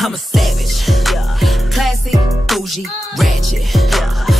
I'm a savage, classy, bougie, ratchet,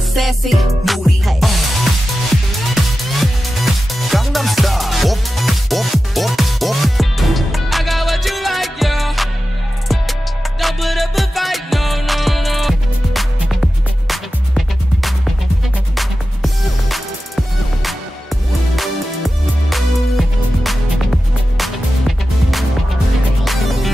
sassy, moody.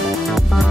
Música